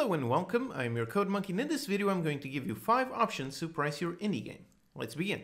Hello and welcome, I'm your Code Monkey and in this video I'm going to give you 5 options to price your indie game. Let's begin.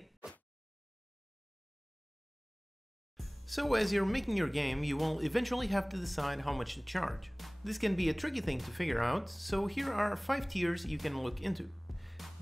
So as you're making your game, you will eventually have to decide how much to charge. This can be a tricky thing to figure out, so here are 5 tiers you can look into.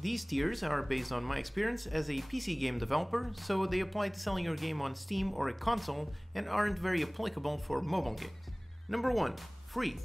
These tiers are based on my experience as a PC game developer, so they apply to selling your game on Steam or a console and aren't very applicable for mobile games. Number 1. Free.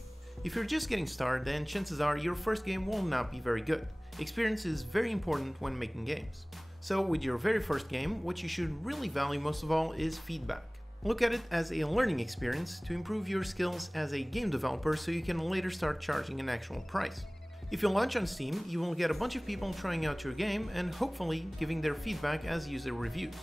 If you're just getting started, then chances are your first game will not be very good. Experience is very important when making games. So with your very first game, what you should really value most of all is feedback. Look at it as a learning experience to improve your skills as a game developer so you can later start charging an actual price. If you launch on Steam, you will get a bunch of people trying out your game and hopefully giving their feedback as user reviews.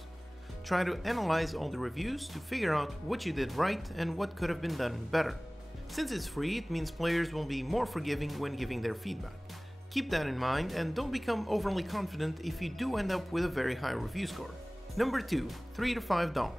Try to analyze all the reviews to figure out what you did right and what could have been done better. Since it's free, it means players will be more forgiving when giving their feedback. Keep that in mind and don't become overly confident if you do end up with a very high review score. Number 2. 3 to $5.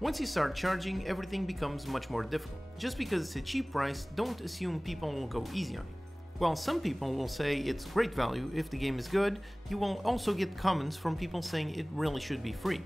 Once you start charging, everything becomes much more difficult. Just because it's a cheap price, don't assume people will go easy on you. While some people will say it's great value if the game is good, you will also get comments from people saying it really should be free.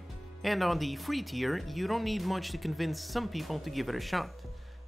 And on the free tier, you don't need much to convince some people to give it a shot.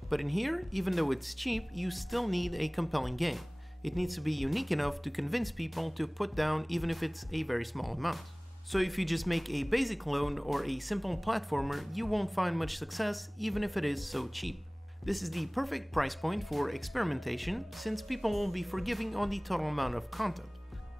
But in here, even though it's cheap, you still need a compelling game. It needs to be unique enough to convince people to put down even if it's a very small amount. So if you just make a basic clone or a simple platformer, you won't find much success even if it is so cheap. This is the perfect price point for experimentation, since people will be forgiving on the total amount of content.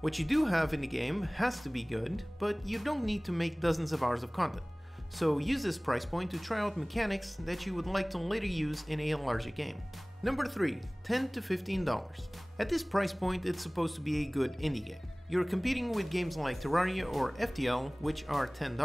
What you do have in the game has to be good, but you don't need to make dozens of hours of content. So use this price point to try out mechanics that you would like to later use in a larger game. Number 3. $10 to $15. At this price point it's supposed to be a good indie game. You're competing with games like Terraria or FTL which are $10.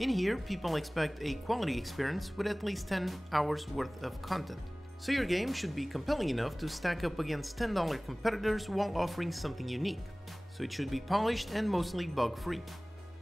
In here, people expect a quality experience with at least 10 hours worth of content. So your game should be compelling enough to stack up against $10 competitors while offering something unique. So it should be polished and mostly bug-free.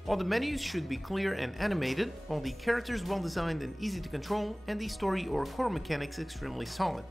All the menus should be clear and animated, all the characters well designed and easy to control, and the story or core mechanics extremely solid.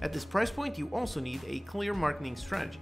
At this price point you also need a clear marketing strategy.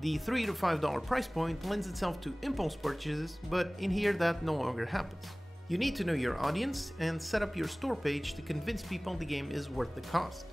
The 3 to $5 price point lends itself to impulse purchases, but in here that no longer happens. You need to know your audience and set up your store page to convince people the game is worth the cost.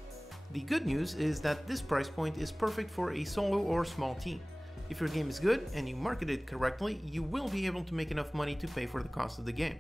The good news is that this price point is perfect for a solo or small team. If your game is good and you market it correctly, you will be able to make enough money to pay for the cost of the game.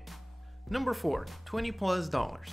Number 4. 20 plus dollars.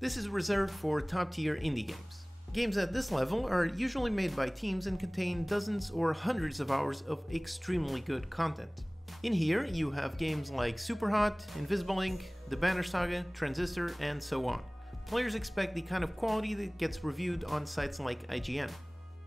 This is reserved for top tier indie games. Games at this level are usually made by teams and contain dozens or hundreds of hours of extremely good content. In here you have games like Superhot, Invisible Inc, The Banner Saga, Transistor, and so on. Players expect the kind of quality that gets reviewed on sites like IGN.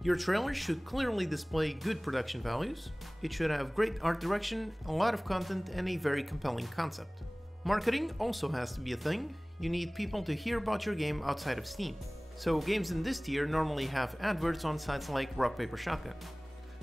Your trailer should clearly display good production values, it should have great art direction, a lot of content and a very compelling concept. Marketing also has to be a thing, you need people to hear about your game outside of Steam. So games in this tier normally have adverts on sites like Rock Paper Shotgun.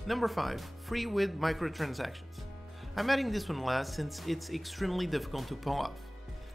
Number 5. Free with microtransactions. I'm adding this one last since it's extremely difficult to pull off.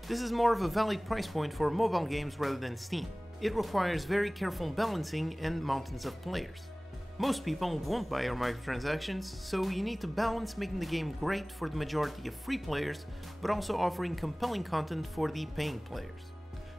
This is more of a valid price point for mobile games rather than Steam it requires very careful balancing and mountains of players. Most people won't buy your microtransactions, so you need to balance making the game great for the majority of free players, but also offering compelling content for the paying players.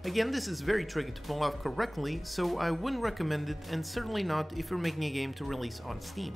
Again, this is very tricky to pull off correctly, so I wouldn't recommend it and certainly not if you're making a game to release on Steam.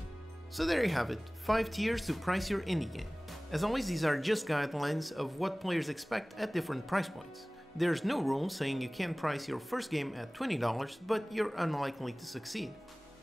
So there you have it, 5 tiers to price your indie game. As always, these are just guidelines of what players expect at different price points. There's no rule saying you can't price your first game at $20, but you're unlikely to succeed.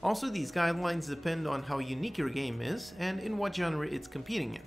Also, these guidelines depend on how unique your game is and in what genre it's competing in.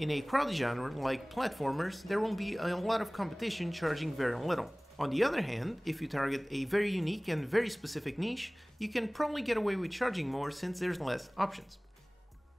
In a crowded genre like platformers, there will be a lot of competition charging very little. On the other hand, if you target a very unique and very specific niche, you can probably get away with charging more since there's less options.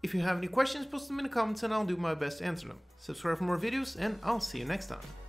If you have any questions, post them in the comments and I'll do my best to answer them. Subscribe for more videos and I'll see you next time.